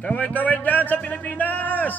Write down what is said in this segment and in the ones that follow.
Kaway-kaway dyan sa Pilipinas!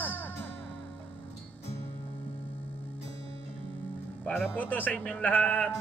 Para po to sa inyong lahat.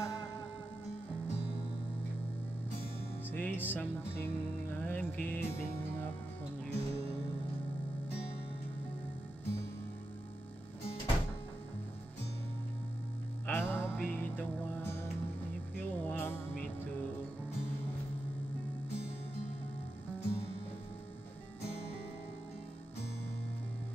Say something, I'm giving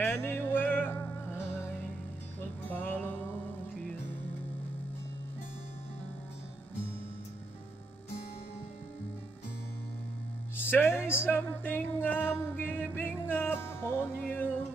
Anywhere I will follow you. Say something, I'm giving up on you.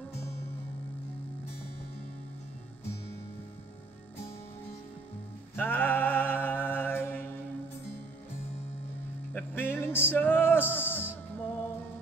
I am feeling so small.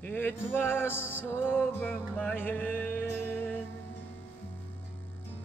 It was over my head.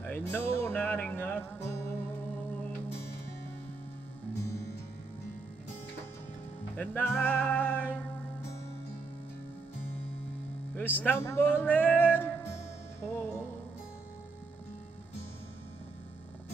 I know nothing at all. And I will stumble and fall.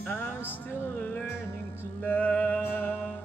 I'm still learning to love,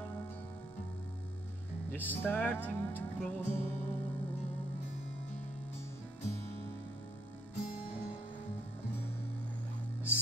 just starting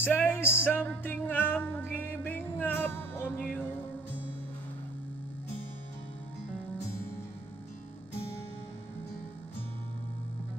Say something, I'm giving up on you.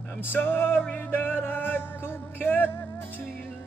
I'm sorry that I could get to you.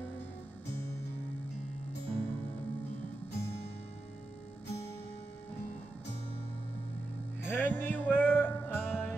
Anywhere I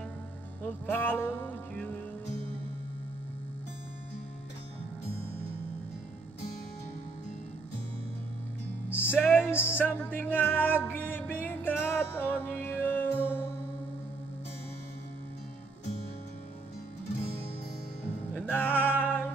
will follow you. Say something, I'm giving up on you. And I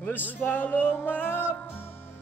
will swallow my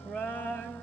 pride.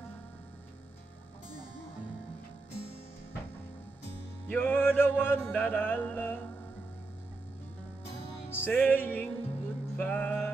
You're the one that I love, saying goodbye.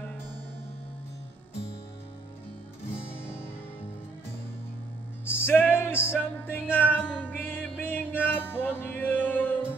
Say something, I'm giving up on you.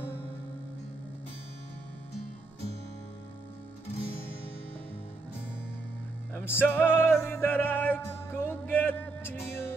I'm sorry that I could get to you.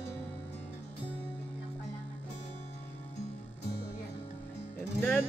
And then,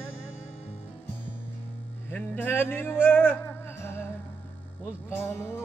and anywhere I will follow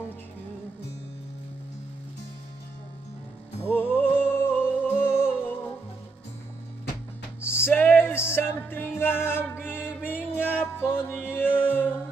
I'm giving up on you.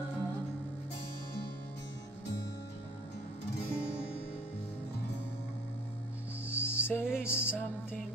Say something,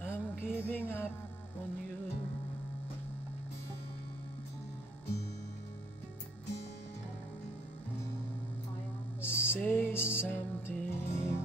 I'm giving up on you. Say something,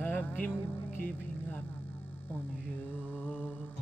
I've been giving up on you.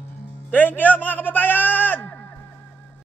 Thank you mga kababayan!